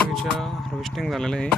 बगीचा हार्वेस्टिंग झालेला आहे.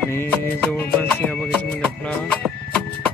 आणि जवळपास या बगीच्यामध्ये आपला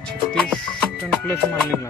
छत्तीस टन प्लस माल निघाला.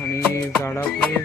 आणि झाडं आपले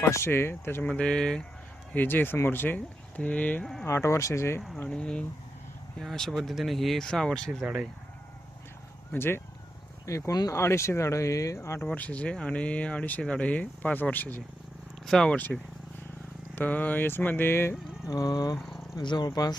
पाचशे आहे. त्याच्यामध्ये हे जे आहे समोरचे ते आठ वर्षाचे आणि या अशा पद्धतीने ही सहा वर्षाचे झाडं आहे. म्हणजे एकूण अडीचशे झाडं हे आठ वर्षाचे आणि अडीचशे झाडं हे पाच वर्षाचे सहा वर्षाचे. तर याच्यामध्ये जवळपास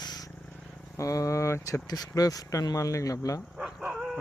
छत्तीस प्लस टन माल निघाला आपला.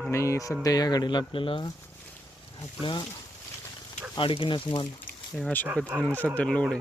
आणि सध्या या गाडीला आपल्याला आपल्या अडकिनाचा माल हे अशा पद्धतीने सध्या लोड आहे.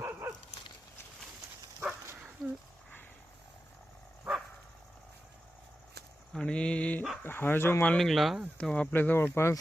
आणि हा जो माल निघाला तो आपल्या जवळपास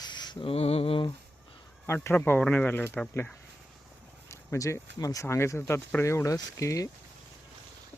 अठरा पावरने झाले होते आपल्या. म्हणजे मला सांगायचं तात्पर्य एवढंच की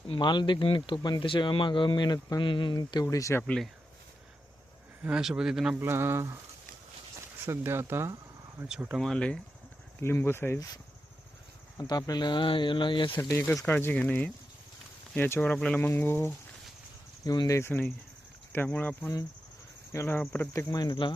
माल देखील निघतो पण त्याच्या मागं मेहनत पण तेवढीच आहे. आपली अशा पद्धतीनं आपला सध्या आता छोटा माल आहे लिंबू साईज आता आपल्याला याला यासाठी एकच काळजी घेणं आहे. याच्यावर आपल्याला मंगू येऊन द्यायचं नाही. त्यामुळे आपण याला प्रत्येक महिन्याला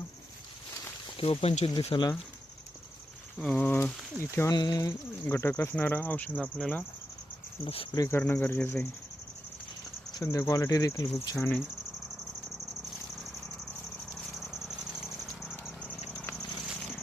किंवा पंचवीस दिवसाला इथेऑन घटक असणारा औषध आपल्याला स्प्रे करणं गरजेचं आहे. सध्या क्वालिटी देखील खूप छान आहे.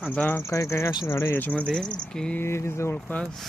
आता काय काय अशी झाडं आहे याच्यामध्ये की जवळपास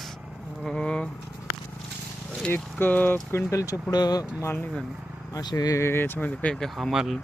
एक क्विंटलच्या पुढं माल निघाल. असे याच्यामध्ये काही काही हा माल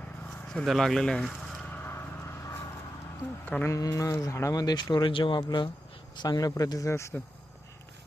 सध्या लागलेला आहे. कारण झाडामध्ये स्टोरेज जेव्हा आपलं चांगल्या प्रतीचं असतं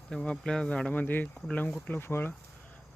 तेव्हा आपल्या झाडामध्ये कुठलं ना कुठलं फळ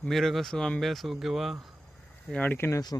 मिरग असो आंबे असो किंवा हे अडकीन असो.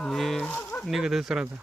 हे निघतच राहतं.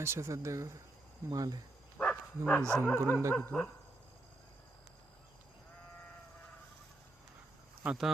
अशा सध्या माल आहे. झूम करून दाखवतो. आता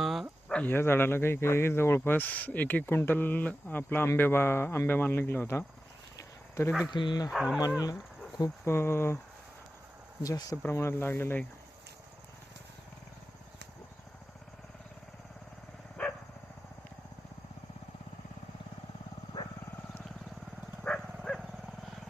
या झाडाला काही काही जवळपास एक एक क्विंटल आपला आंबे बा आंबे माल निघला होता. तरी देखील हवामान खूप जास्त प्रमाणात लागलेलं आहे.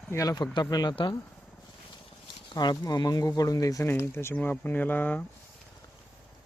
याला फक्त आपल्याला आता काळ मंगू पडून द्यायचं नाही. त्याच्यामुळे आपण याला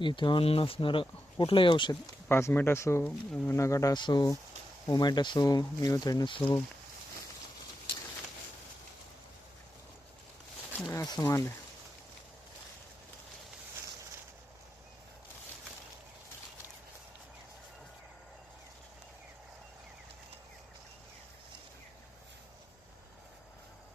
इथेऑन असणारं कुठलंही औषध. पाचमेट असो नगाटा असो ओमॅट असो मिओथेन असो असं माल आहे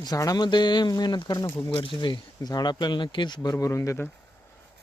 झाडामध्ये मेहनत करणं खूप गरजेचं आहे. झाड आपल्याला नक्कीच भरभरून देतं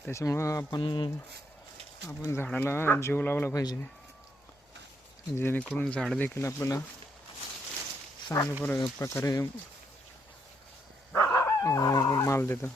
त्याच्यामुळं आपण आपण झाडाला जीव लावला पाहिजे. जेणेकरून झाड देखील आपल्याला चांगल्या प्र प्रकारे माल देतं.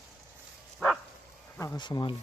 असं माल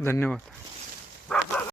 धन्यवाद.